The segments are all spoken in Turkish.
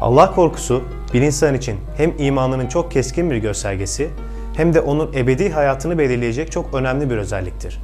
Allah korkusu bir insan için hem imanının çok keskin bir göstergesi hem de onun ebedi hayatını belirleyecek çok önemli bir özelliktir.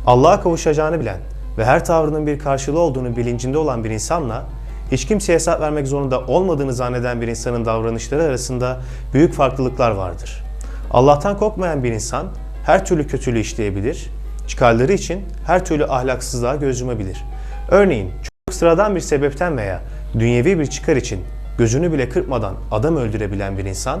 Allah'a kavuşacağını bilen ve her tavrının bir karşılığı olduğunu bilincinde olan bir insanla hiç kimseye hesap vermek zorunda olmadığını zanneden bir insanın davranışları arasında büyük farklılıklar vardır. Allah'tan korkmayan bir insan her türlü kötülüğü işleyebilir, çıkarları için her türlü ahlaksızlığa göz yumabilir. Örneğin çok sıradan bir sebepten veya dünyevi bir çıkar için gözünü bile kırpmadan adam öldürebilen bir insan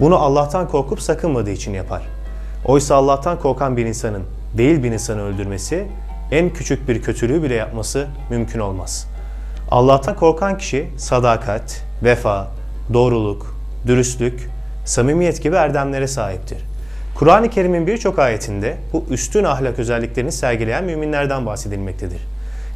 bunu Allah'tan korkup sakınmadığı için yapar. Oysa Allah'tan korkan bir insanın değil bir insanı öldürmesi, en küçük bir kötülüğü bile yapması mümkün olmaz. Allah'tan korkan kişi sadakat, vefa, doğruluk, dürüstlük, samimiyet gibi erdemlere sahiptir. Kur'an-ı Kerim'in birçok ayetinde bu üstün ahlak özelliklerini sergileyen müminlerden bahsedilmektedir.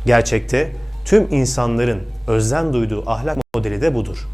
Gerçekte tüm insanların özlem duyduğu ahlak modeli de budur.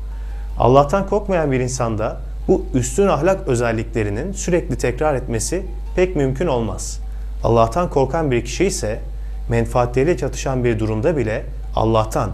Allah'tan korkmayan bir insanda bu üstün ahlak özelliklerinin sürekli tekrar etmesi pek mümkün olmaz. Allah'tan korkan bir kişi ise menfaatleriyle çatışan bir durumda bile Allah'tan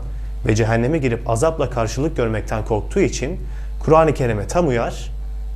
ve cehenneme girip azapla karşılık görmekten korktuğu için Kur'an-ı Kerim'e tam uyar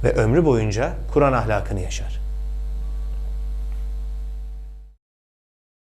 ve ömrü boyunca Kur'an ahlakını yaşar.